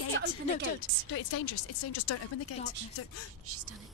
Why is she waiting? She Open has the to gate. open no, the gate. don't. No, it's dangerous. It's dangerous. Don't open the gate. Darkness. Don't. She's done it.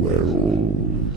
Where all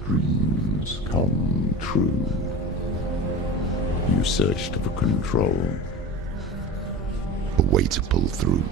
dreams come true, you searched for control, a way to pull through.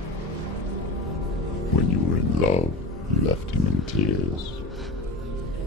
When you were in love, you left him in tears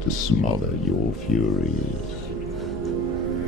to smother your furies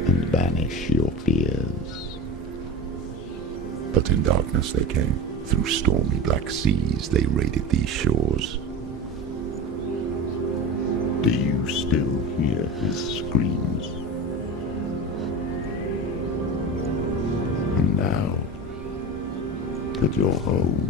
and banish your fears. But in darkness they came. Through stormy black seas they raided these shores. Do you still hear his screams? And now that you're home,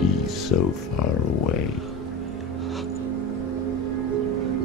he's so far away.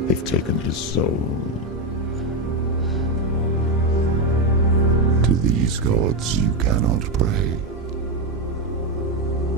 They've taken his soul. To these gods you cannot pray.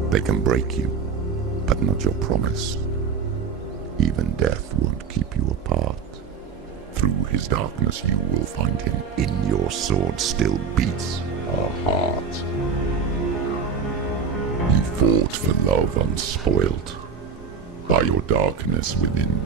They can break you, but not your promise. Even death won't keep you apart. Through his darkness you will find him. In your sword still beats a heart. You fought for love unspoilt by your darkness within.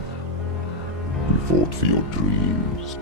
You fought for your dreams.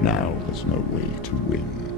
Now there's no way to win.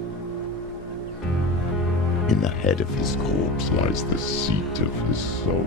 In the head of his corpse lies the seat of his soul.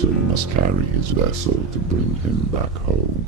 So you must carry his vessel to bring him back home.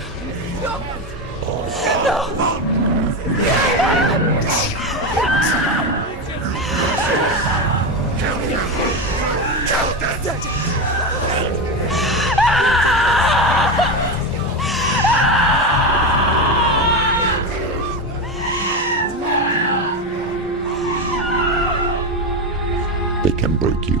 They can break you,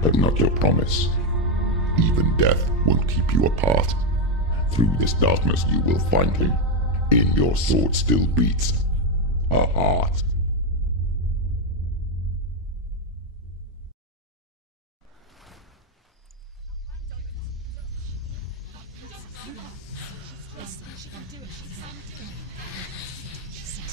but not your promise. Even death won't keep you apart. Through this darkness you will find him. In your sword still beats a heart.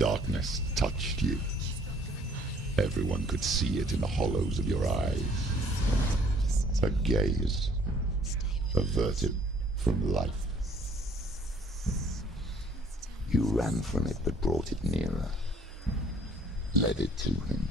Darkness touched you. Everyone could see it in the hollows of your eyes. A gaze averted from life. You ran from it but brought it nearer. Led it to him.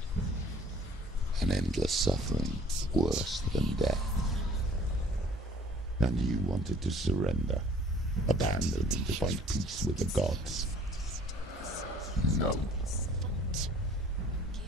An endless suffering worse than death. And you wanted to surrender. Abandon and to find peace with the gods. No.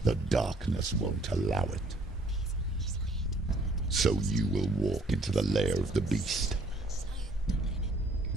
The darkness won't allow it. So you will walk into the lair of the beast.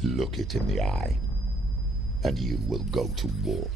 Look it in the eye, and you will go to war.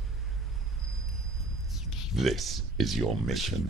This is your mission.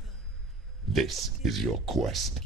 This is your quest.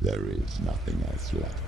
There is nothing else left.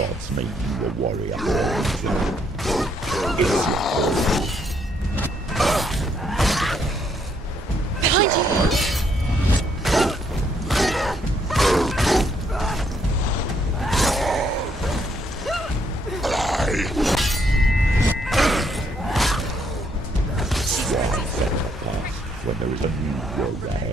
gods made you a warrior.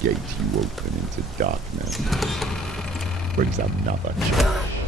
gates you open into darkness brings another challenge.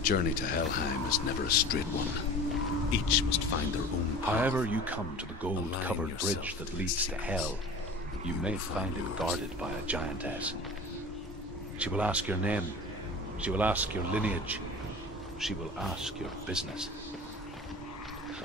Journey to Helheim is never a straight one. Each must find their own path. However you come to the gold-covered bridge that leads to secrets. hell, you may find it guarded by a giantess. She will ask your name. She will ask your lineage. She will ask your business.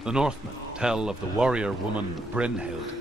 The Northmen tell of the warrior woman Brynhild,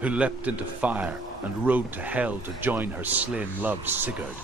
who leapt into fire and rode to hell to join her slain love Sigurd,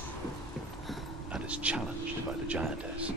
and is challenged by the giantess.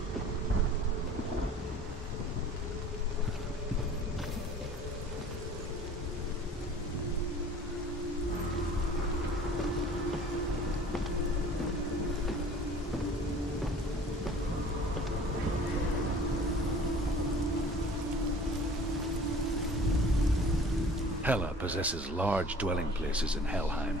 Hela possesses large dwelling places in Helheim.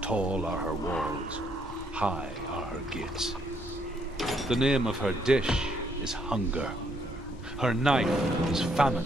Tall are her walls, high are her gates. The name of her dish is hunger. Her knife is famine.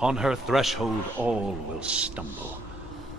On her threshold all will stumble.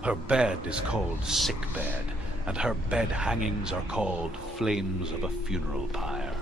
Her bed is called sick bed, and her bed hangings are called flames of a funeral pyre.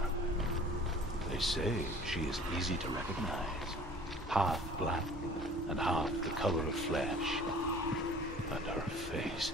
They say she is easy to recognize, half black and half the color of flesh, and her face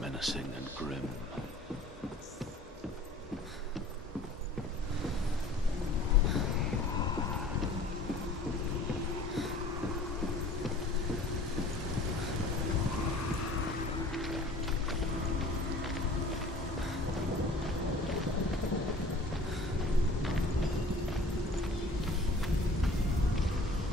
menacing and grim.